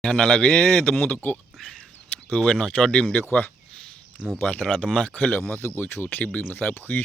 Hana lagi temu tu ko. Tu wen no chodim de kwa. Mu patra tama khele ma tu ko chu clip bi ma sa phi.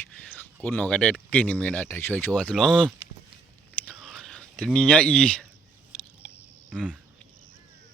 Ko no ga de ke ni me da ta choi choi tu lo. Ti ni nya i. Hmm.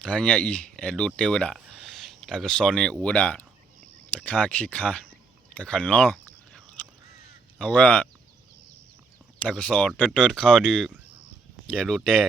Ta nya i e do te wa da. Ta ka so ne u da. Ta kha khi kha. Ta khan lo. Awa ta ka so te te kha di. Ya do te.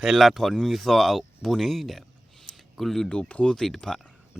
ဖဲလာထွန်မီစောအ ဘူးနေတဲ့ကုလူဒိုဖိုးတိတဖ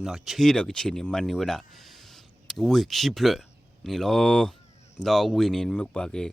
နော်ချေးတဲ့ကချင်းနေမန်နေဝဒဝေခိဖလနေလောတော့ဝေနေမြပါကေ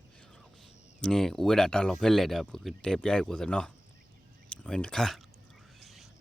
နေဝေဒတာလောဖဲလက်တာပကတဲ့ပြိုင်ကိုစနော်ဝင်တခါ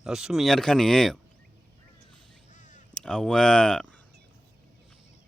တော့ဆုမရတခါနေအဝ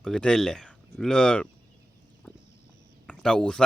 ပကတဲ့လေလောတာဥစ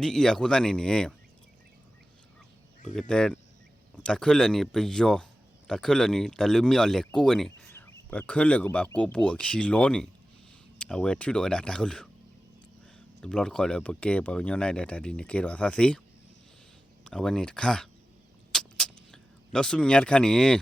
ဒီအခုဒနေနေ porque ta khơi ni pe yo ta khơi ni ta lu mi ole ko ni pa khơi ko ba ko po khi lo ni a we thu do da ta ko lu the blood ko le pe pa nyo nai da ta di ni ke do sa si a we ni kha no sum nyar kha ni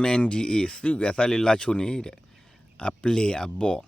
MNDA စုကစားလေလာချုံနေတဲ့ a play a ball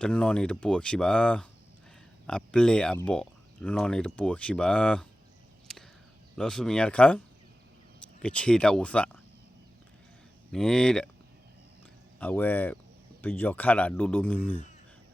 တနော်နေတပူခိပါ a play a ball နော်နေတပူခိပါ lo su mi yar kha ke che ta u sa ni de a we pe jo kha da do do mi mi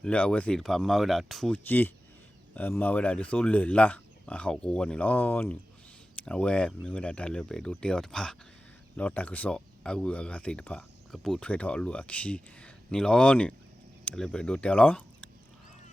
le a we si pha ma da thu chi ma we da de so le la ma hao ko ni lo ni a we mi we da da le pe do te o pha lo ta ko so a wu a ga si pha ka pu thwe tho lu a khi ni lo ni le pe do te lo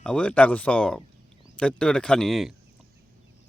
a we ta ko so te te da kha ni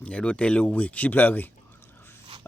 ညတို့တဲလူဝေခိဖလာကြီး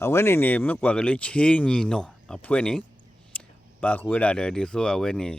အဝဲနေနေမြကွာကလေးချင်းညီနော်အဖွဲနေပါခွေးတာတဲ့ဒီဆိုအဝဲနေ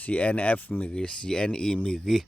CNF မီကြီး CNE မီကြီး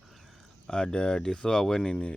အဒဒီဆိုအဝဲနေနေ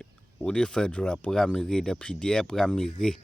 ဦးဒီဖက်ဒရယ်ပရမီကြီးတဲ့ PDF ပရမီကြီး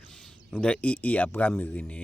တဲ့ EE ပရမီကြီးနေ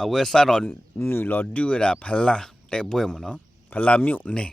အဝဲစားတော့နူလောဒူရဖလာတဲ့ပွဲမနော်ဖလာမြို့နေ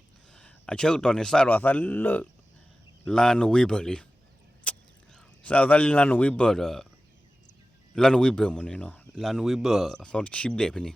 အချုပ်တော်နေစားတော့သလလာနဝေးပါလေစားသလန်ဝေးပါတော့ lan wiber mo ne no lan wiber for cheap de phini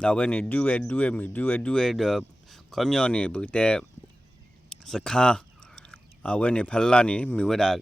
da we ni du we du we mi du we du we de komyo ni bu te sakha a we ni phala ni mi we da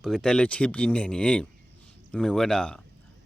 bu te le cheap ji ne ni mi we da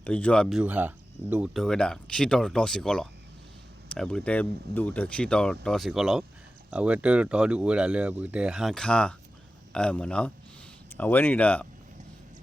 bu jo bu ha du to we da chi to to si ko lo a bu te du to chi to to si ko lo a we to to du we da le bu te han kha a mo no a we ni da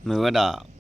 mi we da တခါလေအပကြောပါကွာချွေမဲဝတော့တတိဒယာနီတီတညာနဒွားခဲနေလူလာပဲဒါနေခါနီတတိဒယာနီတီတာခူလာနီလာလေးနေမ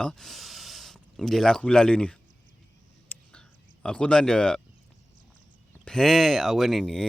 နော်ဒီလာခူလာလေးနေအခုတန်းတဲ့ဖဲအဝဲနေနေ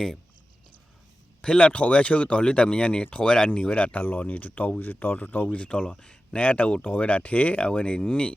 ဖဲလာထော်ဝဲချေတော်လေးတမညာနေထော်ဝဲတာနေဝဲတာတလော်နေတော်ဝီတော်တော်ဝီတော်လော်နေရတော့တော်ဝဲတာသေးအဝဲနေနိ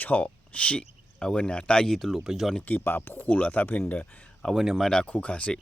ချော့ရှိအဝဲနေတာယီတလို့ပကြောနိကိပါဖူလာသဖင်တဲ့ အဝဲနေမတာခုခါစိ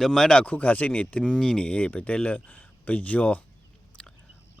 ဒမတာခုခါစိနေတနီနေပတဲလပကြော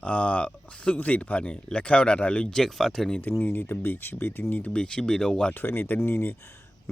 အာစုစိတဖာနေလက်ခောက်တာဒါလို့ဂျက်ဖတ်နေတနီနေတပိချိပိတနီတပိချိပိတော့ဝါထွဲနေတနီနေ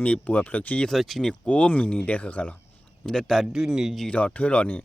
မေပူဖလချီစချီနေကိုမီနီတဲ့ခါခလာဒတာဒူနီဂျီတော့ထွဲတော့နေ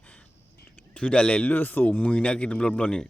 ထူတယ်လေလွဆိုမွေနာကိတဘလဘလနေ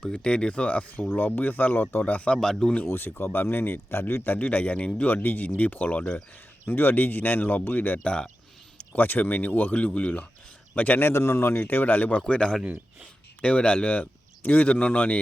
ပကတဲ့ဒီဆိုအဆူလောဘီဆာလောတော်ဒါဆာဘာဒူနီအိုစီကောဘာမနေနေတလူတလူဒါရနေဒီော်ဒီဂျီဒီဖော်လော်တဲ့ ဒီော်ဒီဂျီနိုင်လောဘီတဲ့တာကွာချွေမနီဝကလူကလူလောမချနဲ့တနော်နော်နီတဲဝဒါလေးဘကွေးတာဟာနီတဲဝဒါလေယူတနော်နော်နီ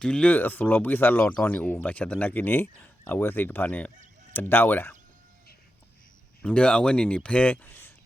ဒီလေအဆူလောဘီဆာလောတော်နီအိုဘာချတနာကိနေအဝဲစိတ်တဖာနေတဒါဝဒါဒီအဝဲနီနီဖဲ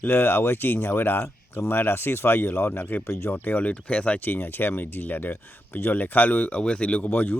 လေအဝဲကြည့်ညာဝဲတာကမာဒါစစ်ဆွာရလောနာကေပကြောတဲလေးတစ်ဖက်စားချင်းညာချဲမီဒီလာတဲ့ပကြောလက်ခါလို့အဝဲစီလို့ကဘောယူ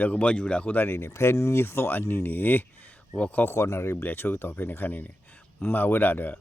ဒါကဘောယူတာခုတနေနေဖဲနီသောအနီနေ ဝခေါခေါနာရီဘလက်ချိုးတော့ဖဲနေခနေနေမာဝဲတာတဲ့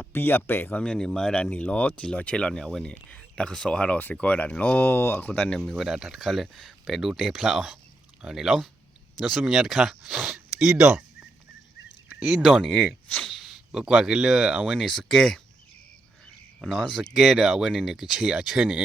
အပီအပဲခမနေမာဒါနီလောဒီလောချဲလောနေအဝဲနေတခဆောဟာတော့စေကောတာလောအခုတနေမီဝဲတာတခါလေပဲဒူတေဖလာအောင်နေလောဒဆုမြတ်ခါအီဒောအီဒောနေဘကွာကလေးအဝဲနေစကဲနော်စကဲတဲ့အဝဲနေနေကချေအချဲနေ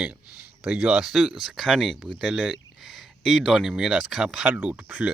ဘယ်ကျော်စုစခန်းနေဘူးတဲလေအီဒေါ်နေမြေတာစခန်းဖတ်လို့ဖလ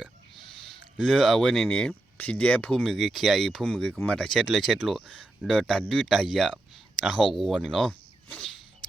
လေအဝဲနေနေ PDF ဖူမီကခရီဖူမီကမတာချက်လချက်လို့ဒေါ်တာဒူတာရအဟောကောနီနော်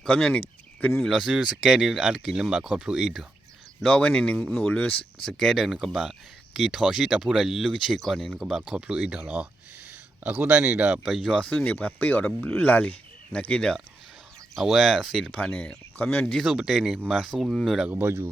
ကွန်မြူနီကနီလဆူစကဲဒီအကိလမခေါဖလူအီဒိုဒေါ်ဝဲနီနိုလစကဲဒန်ကဘာကီထော်ရှိတဖူရလူချေကောနီကဘာခေါဖလူအီဒိုလောအခုတိုင်းနေတာပယောဆုနေပပေော်ဘလူလာလီနကိဒအဝဲစီတဖာနေကွန်မြူနီဒီဆိုပတဲနေမဆူနေတာကဘောဂျူ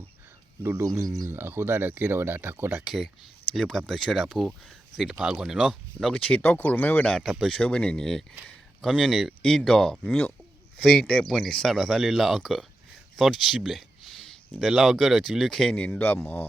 ဒိုဒိုမီအခုတိုင်းကေရောဒါတကောတခဲလေပကပချရာဖူ စီတဖာကောနေလောတော့ချေတော့ခုရမဲဝဒါတပချဲဝနေနေကွန်မြူနီအီဒောမြို့ဖေးတဲ့ပွင့်နေစတာသားလေးလောက်ကောသောချိဘလေဒါလောက်ကတော့ကျူလိခဲနေတော့မော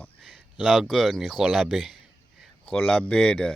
la ko ni khola be khola be de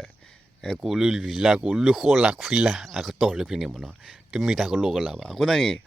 e ku lu lu la ku lu khola khwila a ko to le phine mo no te mi ta ko lo ko la ba ko na ni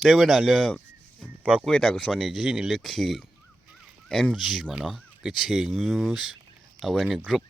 te we na le pa ku ta ko so ni ji ni le khi ng mo no ke che news awareness group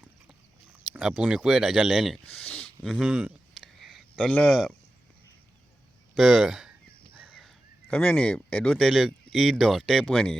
apu ni ku da ja le ni mhm ta la pe ကမြနေအဒိုတဲလေအီဒိုတဲပွင့်နေ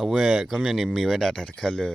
အဝဲကမြနေမိဝဲတာတခါလေ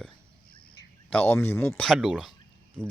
တာအမီမူဖတ်လို့လား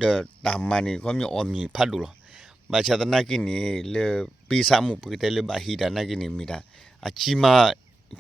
ဒတာမနီကမြအမီဖတ်လို့လားဘာချဒနာကိနေလေပိစာမှုပကတဲ့လေဘာဟီဒါနာကိနေမိတာအချီမာ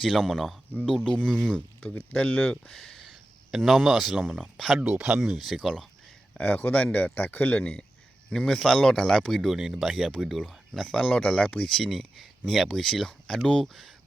ကြည်လောမနော်ဒူဒူမူမူပကတဲ့လေ နော်မအစလောမနော်ဖတ်လို့ဖတ်မီစေကောလားအဲခုဒန်ဒတာခလနေနိမဆာလောတာလာပရီဒိုနေဘာဟီယာပရီဒိုလားနဆာလောတာလာပရီချီနီနီယာပရီချီလားအဒူ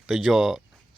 ပကြော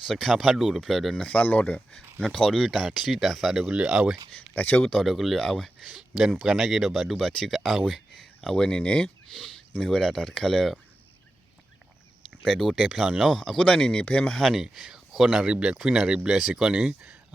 စခါဖတ်လို့ဖလဲတော့နဆာလောတော့နထော်ရတာထီတာစာတော့ကလေးအဝဲတချို့တော်တော့ကလေးအဝဲဒန်ပကနာကေတော့ဘဒူဘချီက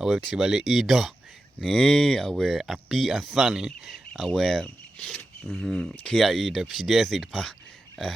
အဝဲချိပါလေအီဒေါနေအဝဲအပီအသနေအဝဲခေအီဒဖီဒက်စစ်ဖာအဲ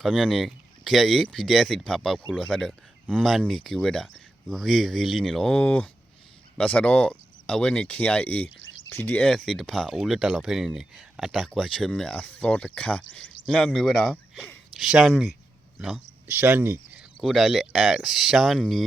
ကမြနေခေအီဖီဒက်စစ်ဖာပေါခုလောစတဲ့မန်နီကိဝဲတာရေဂီလီနေလောဘာစတော့အဝဲနေ KIA PDF စစ်တဖာဦးလက်တလောက်ဖဲနေနေအတကွာချွေမဲအသောတခါလက်မီဝဲတာရှာနီနော်ရှာနီကိုဒါလေအရှာနီ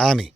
အာမီ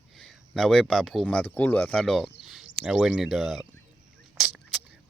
နာဝဲပါဖို့မတ်ကိုလိုအသာတော့အဝဲနေတော့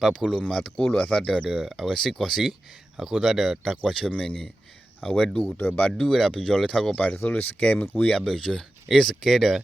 ပါဖို့လိုမတ်ကိုလိုအသာတော့အဝဲစစ်ကောစီအခုဒါတကွာချွေမနေအဝဲဒူတော့ဘာဒူရပါကြောလေထားကိုပါတယ်ဆိုလို့စကဲမကူရပဲကျွအေးစကဲတယ်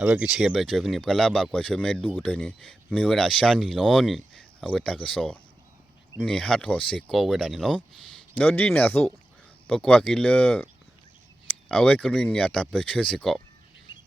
အဝဲကချေပဲကျွဖိနေပလာဘာကွာချွေမဲဒူတော့နေမေဝရရှာနီလောနီအဝဲတကစောနေဟတ်ဟောစေကောဝဲတာနေလောတော့ဒီနာဆို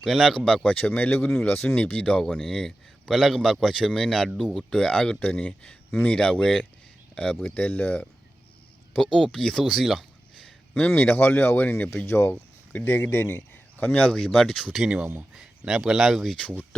ပကွာကီလအဝဲကရင်ညာတာပဲချွေစေကောပလကဘာကွာချွေမဲလူကနူလောစုနေပြီးတော့ကောနေပလကဘာကွာချွေမဲနာဒူတော့အာကတနေမိတာဝဲအဘတဲလပိုအိုပြီဆိုစီလောမင်းမိတဟောလျောဝဲနေနေပကြောကတဲ့ကတဲ့နေခမရကြီးဘာတချူထင်းနေမှာမနာပလာကြီးချူတ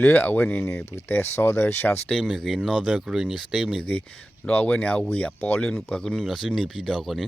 လေအဝဲနေနေပတဲ့ southern shan state မြေကြီး northern green state မြေကြီးတော့အဝဲနေအဝေးပေါ်လင်းပကနုလစနေပြီးတော့ကနေ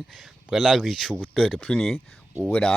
ပလာကြီးချူတဲ့တဖူနေဝဲတာ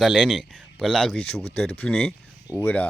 ဒါလည်းနေပလာကြီးချူတဲ့တဖူနေဝဲတာ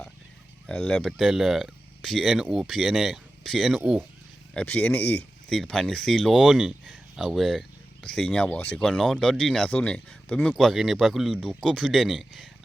လေပတဲ့ PNO PNA PNO PNA စီဖာနေစီလောနီအဝဲစီညာဘောစီကောနော်ဒေါ်ဒီနာဆိုနေပမကွာကနေပကလူဒူကိုဖူတဲ့နေ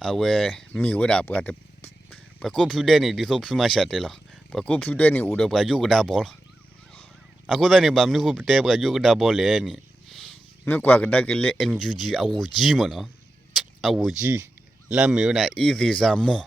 အဝဲမီဝဒါပကပကိုဖူတဲ့နေဒီဆိုဖူမရှာတယ်လားပကိုဖူတဲ့နေဦးတော့ပယုကဒါဘောအခုတည်းနေဗမ်နုခုပတဲပယုကဒါဘောလေနေမကွာကဒကလေ NUG အဝကြီးမနော် အဝကြီးလမ်းမေနာအီဇီဇာမော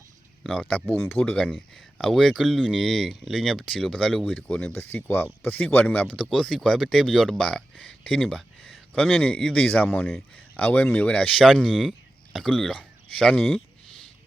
နော်တပုံဖူဒကနေအဝဲကလူနေလေညပတီလိုပသားလိုဝေတကိုနေပစီကွာပစီကွာဒီမှာပတကိုစီကွာပတဲပြောတပါထင်းနေပါကွန်မြူနီဤသေးစာမော်နေအဝဲမြေဝဲတာရှာနီအခုလူလောရှာနီ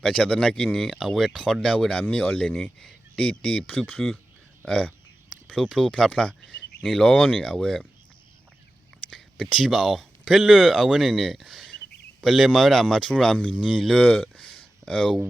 ပချဒနာကိနီအဝဲထော်ဒါဝဲတာမီအော်လေနီတီတီဖလူဖလူအဲဖလူဖလူဖလာဖလာနီလောနီအဝဲပတိပါအောဖဲလအဝဲနေနေ ပလေမာရာမထူရာမီနီလေ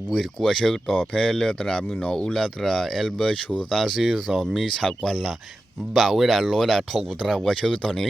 ဝေကွာချေတော့ဖဲလေတရာမီနော်ဦးလာတရာအယ်ဘတ်ချိုသားစီဇော်မီဆာကွာလာဘာဝဲတာလောတာထောက်တရာဝါချေတော့နေ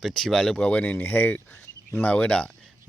ပတိပါလေဘဝနေနေဟဲမဝဲတာ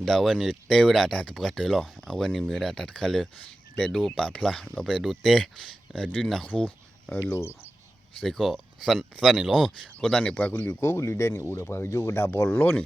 ဒါဝဲနေတဲဝဲတာတပတ်တယ်လောအဝဲနေမြေတာတခါလေပေဒိုပါဖလာလောပေဒိုတဲဒူနာဟူလိုစေကောစန်စန်နေလောကိုတန်နေပွားကူလူကိုလူတဲ့နေဦးတော့ပွားယိုကဒါဘောလောနေ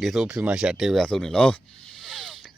ဒီဆိုဖိမရှာတဲဝဲဆိုနေလော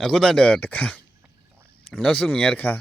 အခုတန်တဲ့တခါနောက်ဆုံးမြရခါ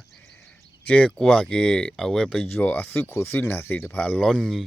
ကျေကွာကေအဝဲပယောအစုခုစုနာစီတဖာလောနီ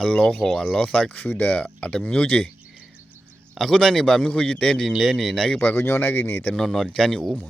အလောဟောအလောသခုဒအတမျိုးကြီးအခုတန်းနေပါမြခုကြီးတဲတင်လဲနေနိုင်ပါကညောနာကနေတနော်နော်ဂျာနီဦးမ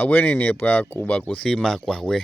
အဝဲနေနေပါကိုပါကိုစီမကွာဝဲ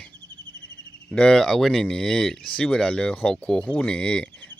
ဒါအဝဲနေနေစီဝရလေဟောက်ကိုဟူနေ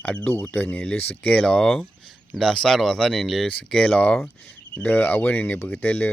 အဒုတနေလေစကဲလောဒါစားတော့သားနေလေစကဲလော ဒါအဝဲနေနေပကတဲလေ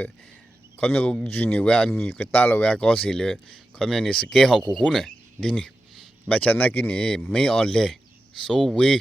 ခမယောဂျီနေဝအမီကတာလောဝကောစီလေခမယောနေစကဲဟောက်ကိုဟူနေဒီနီဘာချနာကိနေမင်းအော်လေဆိုဝေး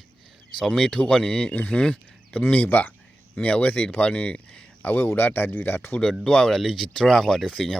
စောမေထုခနီအဟင်းတမီပါမြဝဲစီတဖာနီအဝဲဥဒါတာဒူတာထူတော့တွားလာလေဂျီတရာဟောတဲ့စင်ရ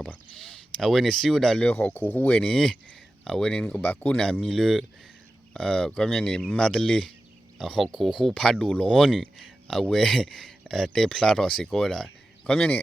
ပါအဝဲနေစီဝဒါလေဟောကိုဟူဝဲနီအဝဲနေကဘာကုနာမီလေအာကမြနေမဒလီဟောကိုဟူဖာဒူလောနီအဝဲတေဖလာတော့စီကိုဒါကမြနေ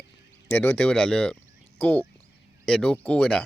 တေဒိုတေဝဒါလေကိုエドကိုဝဒါ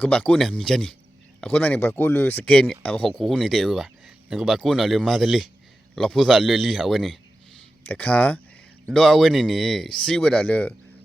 ကဘာကုနာမီဂျနီအခုနနေဘာကိုလူစကဲဟောကိုဟူနေတဲ့ဝပါငကဘာကုနာလေမဒလီလောဖူစာလွေလီဟာဝဲနေတခါတော့အဝဲနေနေစီဝဒါလေ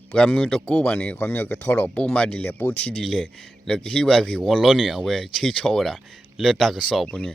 ပရမူတကူပါနေခွန်မြောကထောတော့ပိုမဒီလေပိုထီဒီလေလေခိဝါခိဝလောနေအဝဲချေချောတာလေတကဆော့ပနေ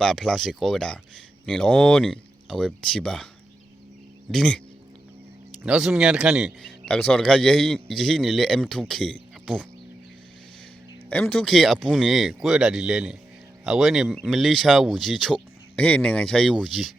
ပါပလတ်စတစ်ကိုဒါနေလောနေအဝဲချီပါ ဒီနေနောက်ဆုံးညာတခါနေတကဆော့တခါယေဟိယေဟိနေလေ M2K အပူ M2K အပူနေကိုရတာဒီလဲနေအဝဲနေမလေးရှားဝူကြီးချုပ်အေးနိုင်ငံခြားရေးဝူကြီး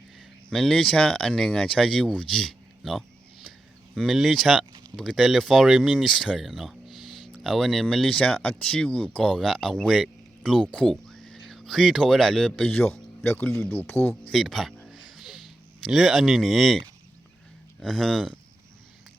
မလေးရှားအနိုင်ငံခြားရေးဝူကြီးနော်မလေးရှားဘကတယ် foreign minister နော်အဝနေမလေးရှားအချီဝကောကအဝဲကလူခုခီထော်ရတာလေပယောလကလူဒူဖိုးသိတဖာလေအနီနေ အဟမ်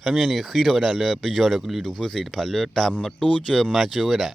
ခမင်းနေခီထော်တာလေပယောလကလူဒူဖိုးသိတဖာလေတာမတူးကျွမကျွရတာ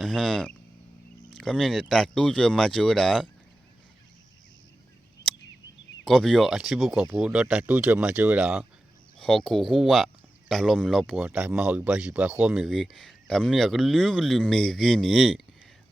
အဟမ်ခမင်းနေတာတူးကျွမကျွရတာကောပီယောအချိဘကောဖိုဒတာတူချမချဝရာဟောကိုဟူဝတာလုံးလောပေါ်တာမဟုတ်ပါရှိပါခေါ်မီရီတမနီကလူကလူမေဂီနီ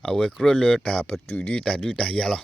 အဝဲကရလတာပတူဒီတာဒူတာရလာ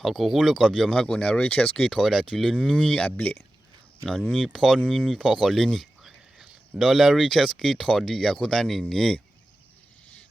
ဟောကိုဟူလကောပီယောမကိုနာရိချက်စကီထော်တာတူလနွီအဘလေနော် နွီဖော်နွီနွီဖော်ခေါ်လနီဒေါ်လာရိချက်စကီထော်ဒီယခုတန်နီနီ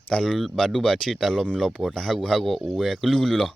တာဘာဒူဘာချီတာလုံးလောပေါ်တာဟာကူဟာကိုအိုဝဲကလူကလူလော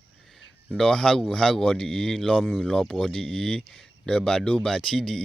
ဒေါ်ဟာကူဟာဂောဒီလောမူလောပေါ်ဒီဒဘာဒိုဘာချီဒီ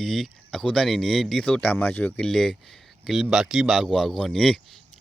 အခုတနေနေဒီဆိုတာမချွေကလေကလဘကီဘာကွာကောနေ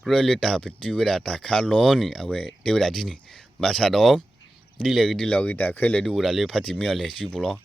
ကရလတာပတူဝဒတာခါလောနေအဝဲဒေဝဒဒီနေဘာသာတော့ဒီလေဒီလောကီတာခဲလေဒူရာလေဖတ်တီမြေလေရှိဘူးလော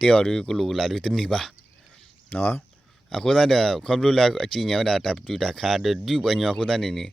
တေော်ရီကလူလာလူတနေပါနော်အခုတတဲ့ကွန်ပျူတာအကြည့်ညာတာတပတူတာခါဒဒူပညောအခုတနေနေ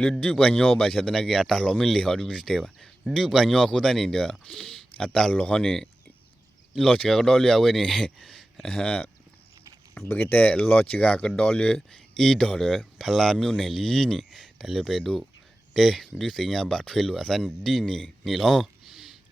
လူဒူပညောဘာချတနာကတာလောမီလေဟောဒီတေပါဒုပညောခုတနေတဲ့အတာလောနေလောချကတော့လျာဝဲနေဟာဘဂတဲ့လောချကတော့လအီဒေါ်ရဖလာမြို့နယ်လီနီတလည်းပဲတို့တဲဒီစညာဘာထွေးလို့အစန်ဒီနီနီလော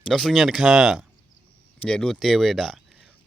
တော့စညာတခါရဲ့တို့တဲဝဲတာ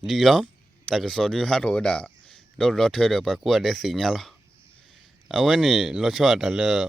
ဒီလောတကစောဒီဟာထောဒါတော့တော့ထွေးတော့ပကွာတဲ့စညာလောအဝဲနေလောချောတာလည်း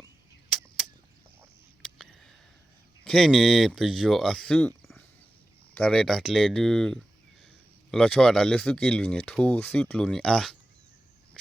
ခဲနေပယောအစုတရတာလေဒူလောချောတာလစုကီလူနေထူစုလူနေအာ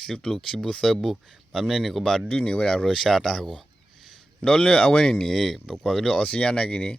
စုလူခိဘူဆဘူမမနေကိုဘာဒူနေဝရရုရှားတာကိုဒေါ်လအဝဲနေနေဘကွာကလေးအော်စီယာနာကီနေ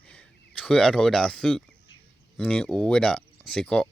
ချွေအထောဒါစုနေအိုဝဲတာစေကော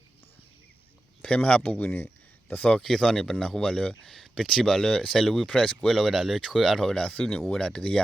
ဖေမဟာပူကီနေတစောခိစောနေပနာဟူပါလေပတိပါလေဆယ်လူဝီပရက်ကွဲလောဝဲတာလေချွေအထောဒါစုနေအိုဝဲတာတကရ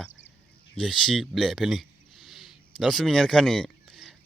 ရရှိဘလေဖနီတော့စမညာခါနေ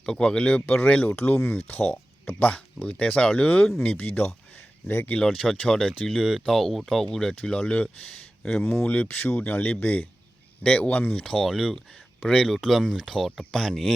ပကွာကလေးပရဲလို့တလို့မြူထော့တပါဘူတဲဆောက်လို့နေပြီးတော့လေကီလိုချော့ချော့တဲ့တူလို့တော့ဦးတော့ဦးတဲ့တူလို့လေမူလေးဖြူညာလေးဘေးတဲ့ဝမ်မြူထော့လို့ပရဲလို့တလို့မြူထော့တပါနေ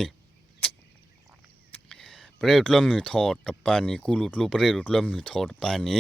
ပရဲတလို့မြူထော့တပါနေကူလို့တလို့ပရဲလို့တလို့မြူထော့တပါနေ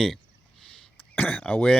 အဝဲ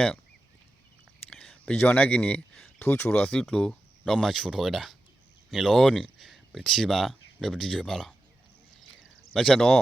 ပီဂျောနာကင်းနေထူချူတော့သုလို့တော့မှချူထော်တာနေလို့နေပတိပါလေပတိကြပါလားမချတော့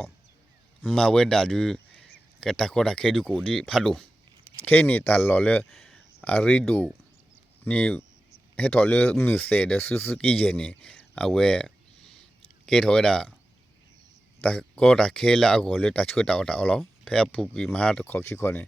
မဝဲတာဒီကတခေါ်တာခဲဒီကိုဒီဖတ်လို့ခဲနေတာလော်လေအရီဒူနီဟဲ့တော်လေမြူစေတဲ့ဆူဆူကီယနေအဝဲကေထော်တာ တကောတာခဲလာအကိုလေတချွတ်တောက်တာအော်ဖဲပူကီမဟာတခေါ်ခိခေါ်နေ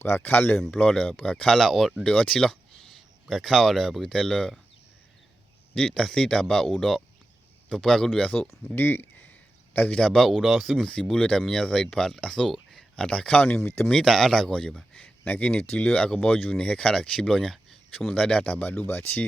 ပကခါလင်ဘလော့ပကခါလာအော်ဒီအော်ချီလောပကခါအော်ပကတဲလဒီတသီတာဘာဦးတော့တပွားကလူအဆိုဒီတကကြပါဦးတော့စုမစီဘူးလေတမညာဆိုင်ဖတ်အဆိုအတာခေါနေတမီတာအတာကိုကြပါနကိနေတီလအကဘောယူနေခါရခိဘလောညာချုံတဒတာဘာလူဘာချီ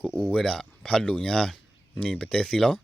ကိုဦးဝဲတာဖတ်လူညာနေပတဲစီလော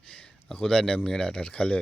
အခုတည်းနေမြေတာတခါလေ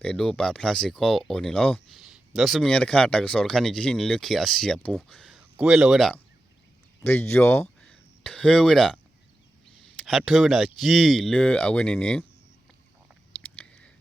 ပေဒိုပါပလတ်စကောအိုနေလောဒစမီရခါတကစောခါနေချီနေလခိအစီယပူကိုဲလောဝဲတာဘေယောထဲဝဲတာဟာထဲဝဲတာကြီးလေအဝဲနေနေ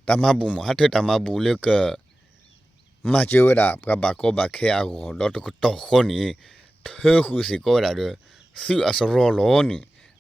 တမဘူမဟာထဲတမဘူလေကမကျဝဲတာကဘာကောဘာခဲအကိုတော့တကတော့ခေါနီထဲခုစီကောတာတော့စုအစရောလောနီ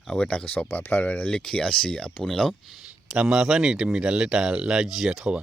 အဝဲတာကစောပါဖလာလေခိအစီအပူနေလောတမသနီတမီတလက်တာလာကြီးရထောပါ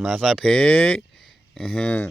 မာသဖေအဟင်း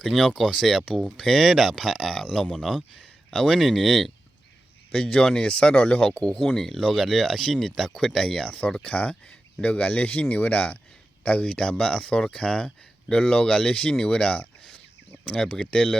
ကညောကောဆေအပူဖဲတာဖာအားလောမနော်အဝဲနေနေပေကျော်နေစတော့လေဟောကိုခုနေလောကလေအရှိနေတာခွတ်တရသောတခါဒေကလေရှိနေဝတာတဂီတဘာအသောတခါဒေလောကလေရှိနေဝတာအပကတဲလ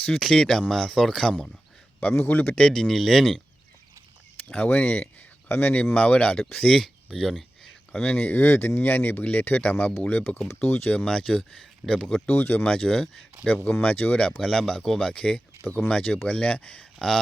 စုခလေတာမှာသောတခါမနော်ဘာမခုလပတဲဒီနီလဲနေအဝဲနေခမနေမာဝတာစီပေကျော်နေ အမေနီအေးတနည်းနေပကလေထွတာမဘူးလေပကတူးချေမာချေဒပကတူးချေမာချေဒပကမာချေရပကလာဘကောဘခေပကမာချေပကလေအာ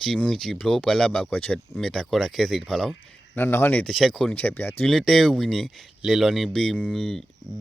ជីမူជីဖလိုပကလာဘကောချက်မေတာကောရခေစီဖလောနော်နော်နေတစ်ချက်ခုန်ချက်ပြဒီလေးတဲဝီနေလေလော်နေဘီ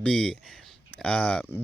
ဘီအာ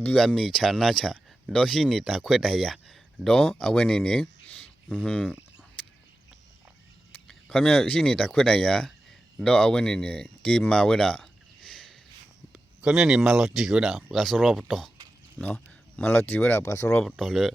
ဘူအမီချာနာချာဒေါ်ရှိနေတာခွက်တရာဒေါ်အဝဲနေနေဟွန်းခမရရှိနေတာခွက်တရာ ဒေါ်အဝဲနေနေကေမာဝဲတာခမနေမလော်တီကိုတာပကစရောပတော်နော်မလော်တီဝဲတာပကစရောပတော်လေ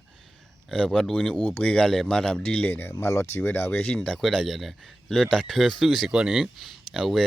အဲဘတ်ဝင်းဦးပေးကလည်းမာတာဒီလေနဲ့မလော်တီဝဲတာပဲရှိနေတာခွဲတာကြတယ်လွတ်တာထွစုစီကောနေအဝဲ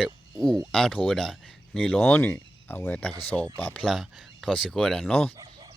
ဦးအားထောဝဲတာနီလောနေအဝဲတကစောပါဖလားထောစီကောတာနော်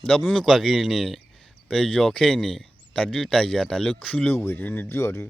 တော့မြကွာကင်းနေပေယောခဲနေတတုတရတာလခုလူဝေနေဒီော်ဒီ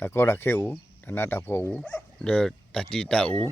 တကောတာခဲဦးတနာတာဖောဦးဒ တတိတအို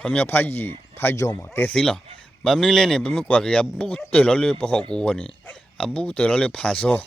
ခမဖာကြီးဖာကြောမှာကဲစီလာမမနီလဲနေဘမကွာကရဘူးတဲလောလေပဟကိုဝနေအဘူးတဲလောလေဖာစော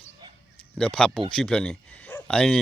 ဒါဖာပုတ်ချိပလနေအိုင်း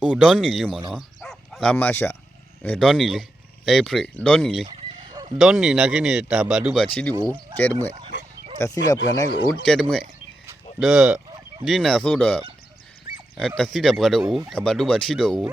အိုဒွန်နီလီမနော်လာမရှာဒွန်နီလီလေဖရီဒွန်နီလီဒွန်နီနာကိနေတာဘာဒူဘာချီဒီအိုကျဲတမွဲတစီလာပလနာကိုအိုကျဲတမွဲဒါဒီနာဆိုတော့တစီတဲ့ဘွားတို့အိုဒါဘာဒူဘာချီတော့အို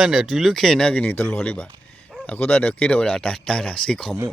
ည်းနဲ့ဒီလူခေနာကနီတလော်လေးပါအခုတည်းကေတော့တာတာတာစိတ်ခေါ်မှု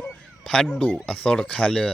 ဖတ်ဒူအစောခါလေ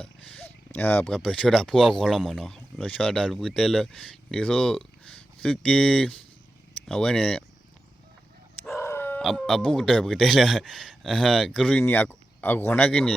အာပပချရာဖွာခေါ်လာမနော်လောချာဒါလူတဲလေဒီဆိုစုကီအဝဲနဲ့အဘူတဲ့ဘတဲလေအာဂရီနီအဂေါနာကနီ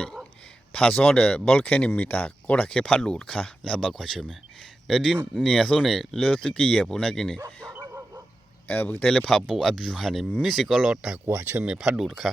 ဖာစောတဲ့ဘောလ်ခဲနီမီတာကိုရခေဖတ်လို့ခါလာဘကွာချေမဲဒီနီအစိုးနေလေစုကီရဲ့ပုံနာကနီ အဲဘတဲလေဖာပူအဘူဟာနီမစ်စကလောတာကွာချေမဲဖတ်လို့ခါ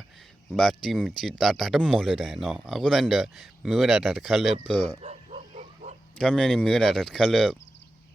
ဘာတီမတီတာတာတမော်လေတဲ့နော်အခုတည်းမြေဝဒတာတခါလေပကမ်းမြနေမြေဝဒတာတခါလေ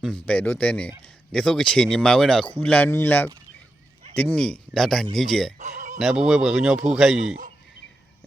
อืมပဲတို့တဲ့နေဒီဆိုကချိန်နေမှာဝဲတာခူလာနွီလာတင်းနီလာတာနေကျနေဘဝဘကညောဖူးခိုင်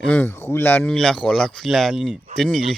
အင်းခူလာနွီလာခေါ်လာခူလာနီတင်းနီလီ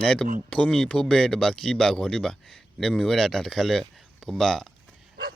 နေတဖိုမီဖိုဘဲတဘာကီဘာခေါ်ဒီပါနေမြေဝဒတာတခါလေပဘ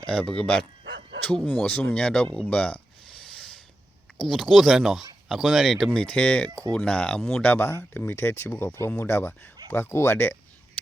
အဲဘကဘာ ချုံမဆုမြတော့ပဘကူတကိုတဲ့နော်အခုနည်းတမီသေးခုနာအမှုတာပါတမီသေးချိဘကိုဖောမှုတာပါဘကူရတဲ့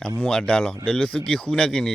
အမှုအဒါလောဒလူစုကီခုနာကင်း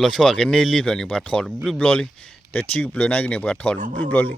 လောချောကနေလီပနီပါထော်ဘလူဘလလီတတိပလနာကနေပါထော်ဘလူဘလလီ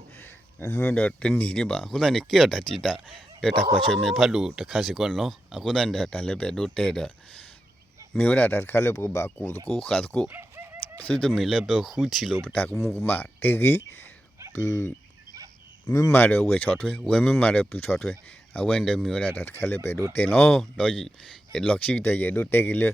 ဟိုဒတနီဒီပါခုနည်းကေတတိတာဒတခွချေမေဖတ်လို့တခါစီကောနော်အခုနည်းတလည်းပဲဒိုတဲတဲ့မြေဝရတာခါလည်းပဘာကူတကူခါတကူ စုတမီလည်းပဲခူချီလို့ပတာကမှုကမတေကြီးပူမင်းမာတဲ့ဝေချော်ထွဲဝဲမင်းမာတဲ့ပူချော်ထွဲအဝဲတဲ့မြေဝရတာခါလည်းပဲဒိုတဲနော်တော့လောက်ရှိတဲ့ရေဒိုတဲကြီးလေ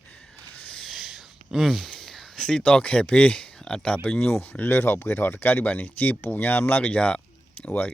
อืมစီတော့ခဲဖေးအတာပညူလေထော်ပြေထော်တကတိပါနေជីပူညာမလားကရဟို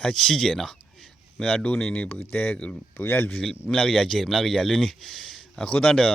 လာချီကျနော်မရဒိုနေနေပတဲပူရလူမလားကရဂျေမလားကရလူနီအခုတန်းတဲ့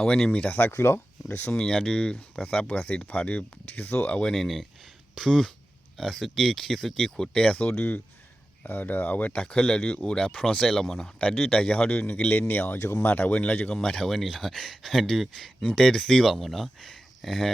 အဝဲနေမီတာစကူလောဒဆုမီယာဒူပစာပစီဖာဒူဒီဆိုအဝဲနေနေဖူအစကေခီစကေခိုတဲဆိုဒူအဲအဝဲတခက်လလူဦးဒါဖရန့်ဆက်လောမနော်တတူတရဟောဒူနကလေးနေအောင်ဂျကမတာဝဲနေလားဂျကမတာဝဲနေလားဒူတဲတစီပါမနော်အဲ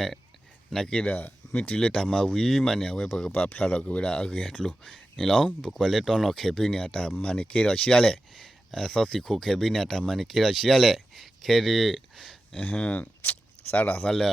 နကိဒါမီတီလက်တမဝီမနေဝဲဘကပဖလာတော့ကဝဲဒါအကေတ်လို့နေလောဘကွယ်လေတောင်းတော့ခေပေးနေတာမန်နေကေတော့ရှိရလေအဲစောစီခိုခေပေးနေတာမန်နေကေတော့ရှိရလေ ခေဒီအဟမ်စားတာစားလာ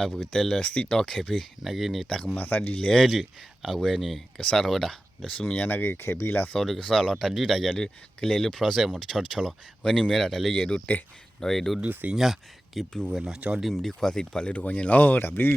အဘူတယ်စတီတော့ခေပေးနဂိနေတကမသာဒီလေဒီအဝဲနေကစားတော့တာဒဆုမယနာကေခေပေးလာစောဒကစားလောတဒူတာရဒီကလေးလူ process မတချောချောလောဝဲနေမဲတာတလေရဒုတေတော့ရဒုဒုစညာကိပူဝဲနော်ချောဒီမဒီခွာစိတ်ပါလေတော့ညလော W